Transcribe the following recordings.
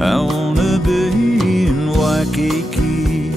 I wanna be in Waikiki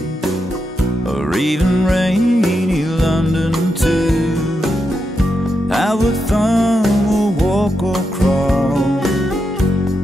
or even rainy London too. I would thumb or walk or crawl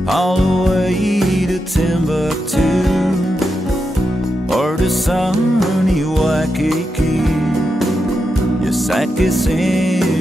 all the way to Timbuktu or to sunny Waikiki. Yes, I kiss any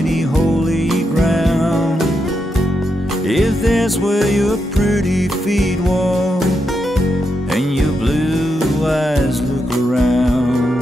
where your pretty feet walk and your blue eyes look around.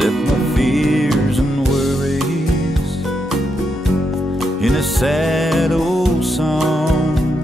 Left my fears and worries in a sad old song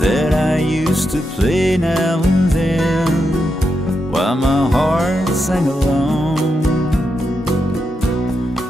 that I used to play now and then while my heart sang along.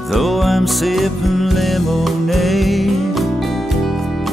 Though I'm sipping lemonade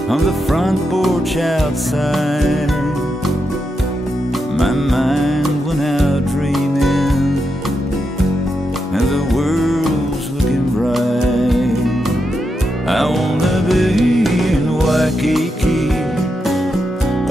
on the front porch outside, my mind went out dreaming, and the world's looking bright. I wanna be in Waikiki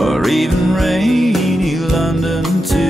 or even rainy London too.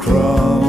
Crawl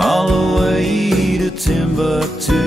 all the way to Timbuktu.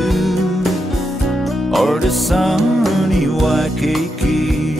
Or to sunny Waikiki.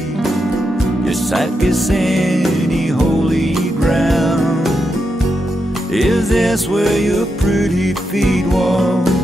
Yes, I'd kiss any holy ground. Is that's where your pretty feet walk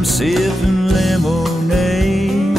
I'm sipping lemonade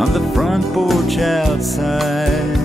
on the front porch outside,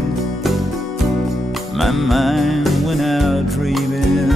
my mind went out dreaming,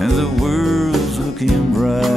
and the world's looking bright.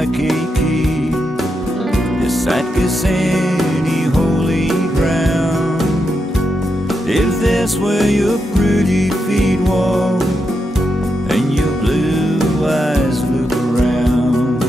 Waikiki. Yes, I'd kiss any holy ground. If that's where your pretty feet walk and your blue eyes look around.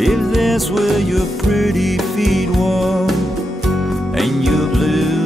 If that's where your pretty feet walk and your blue